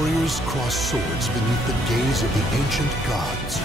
Warriors cross swords beneath the gaze of the ancient gods.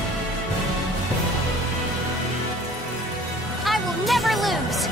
I will never lose!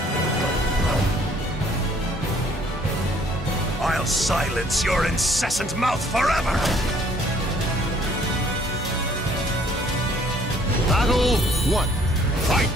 I'll silence your incessant mouth forever! Battle one. Fight!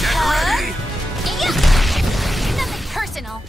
Get ready! Yeah. Nothing personal.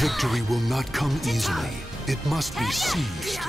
Victory will not come easily. It must be seized.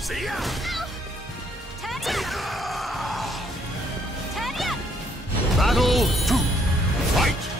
See ya! Battle two. Fight!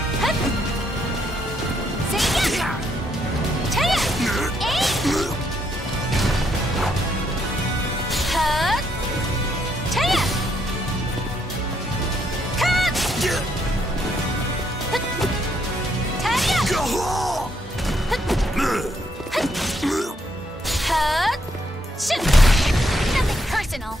Shoot! Nothing personal.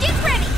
Get ready!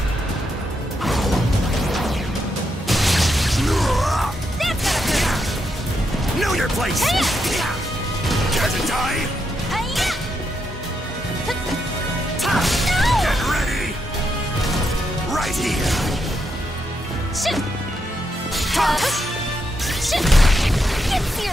That's gonna hurt! Know your place! To die? Uh, Hiya! Get ready! Right here! Shoot!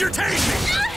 Entertain me!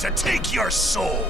To take your soul!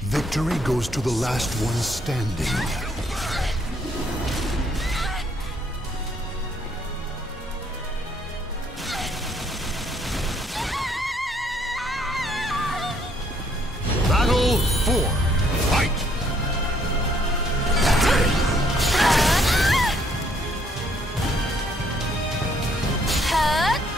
Victory goes to the last one standing.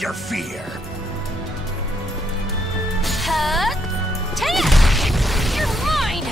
With your fear! Huh? Taya! You're mine!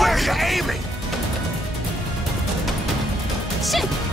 Where are you aiming? Shit!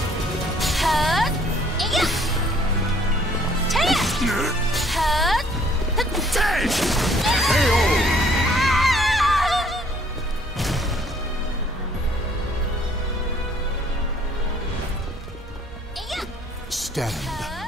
Stand.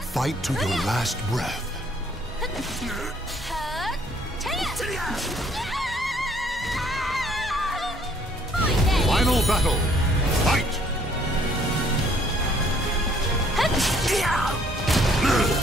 Fight to your last breath. Final battle. Fight!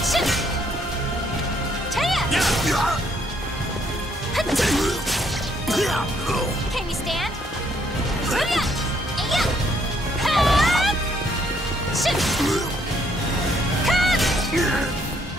Shit!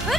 No!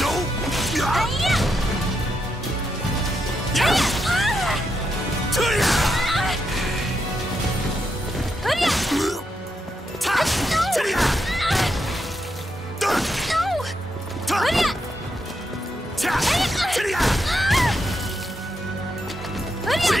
No! Yeah!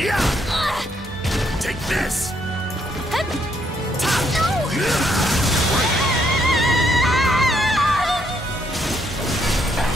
Take this!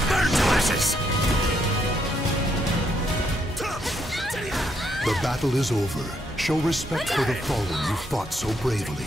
Burn to ashes! The battle is over. Show respect for the fallen you fought so bravely.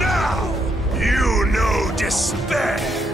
Now, you know despair!